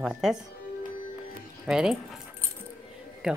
Want this? Ready? Go.